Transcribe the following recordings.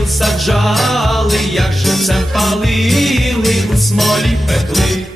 Нас саджали, як живцем палили, у смолі пекли,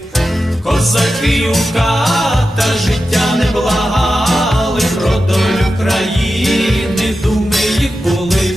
козаки у ката життя не благали, про долю країни думи їх були,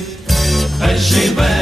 хай живе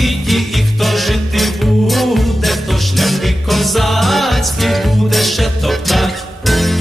світі і хто жити буде, хто шляхи козацькі буде ще топтать,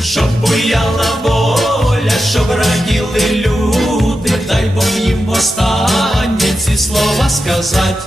щоб буяла воля, щоб раділи люди, дай Бог їм останнє ці слова сказать.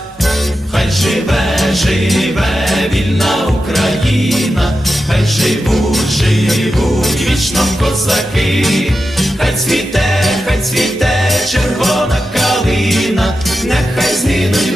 Хай живе, живе вільна Україна, хай живуть, живуть вічно козаки, хай цвіте, хай цвіте червона калина, нехай згинуть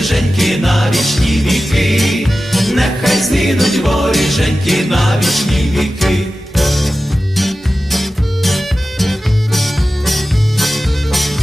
воріженьки на вічні віки, нехай згинуть воріженьки на вічні віки.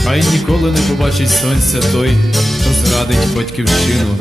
Хай ніколи не побачить сонця той, хто зрадить батьківщину.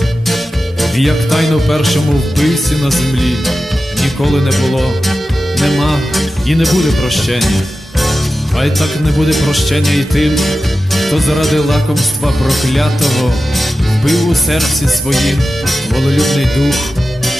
І як тайно першому вбивці на землі ніколи не було, нема і не буде прощення. Хай так не буде прощення і тим, хто заради лакомства проклятого вбив у серці своїм волелюбний дух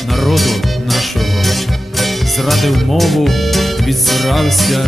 народу нашого, зрадив мову, відзрався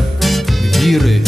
віри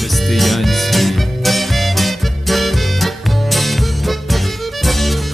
християнської.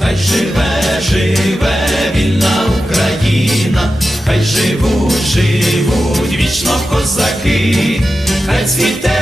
Хай живе, живе вільна Україна, хай живуть, живуть вічно козаки, хай цвіте,